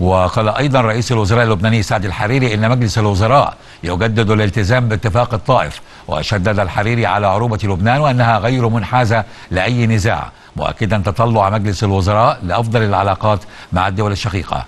وقال أيضا رئيس الوزراء اللبناني سعد الحريري إن مجلس الوزراء يجدد الالتزام باتفاق الطائف وشدد الحريري على عروبة لبنان وأنها غير منحازة لأي نزاع مؤكدا تطلع مجلس الوزراء لأفضل العلاقات مع الدول الشقيقة.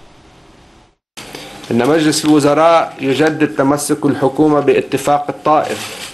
إن مجلس الوزراء يجدد تمسك الحكومة باتفاق الطائف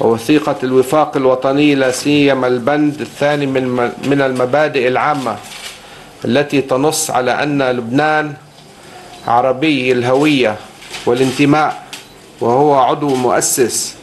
ووثيقة الوفاق الوطني لا سيما البند الثاني من من المبادئ العامة. التي تنص على أن لبنان عربي الهوية والانتماء وهو عضو مؤسس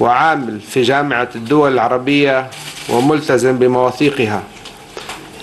وعامل في جامعة الدول العربية وملتزم بمواثيقها.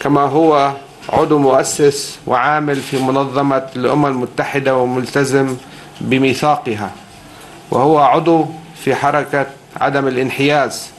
كما هو عضو مؤسس وعامل في منظمة الأمم المتحدة وملتزم بميثاقها وهو عضو في حركة عدم الانحياز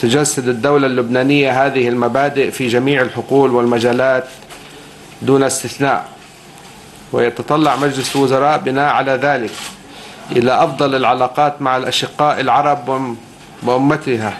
تجسد الدولة اللبنانية هذه المبادئ في جميع الحقول والمجالات دون استثناء ويتطلع مجلس الوزراء بناء على ذلك إلى أفضل العلاقات مع الأشقاء العرب وأمتها.